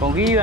con ghi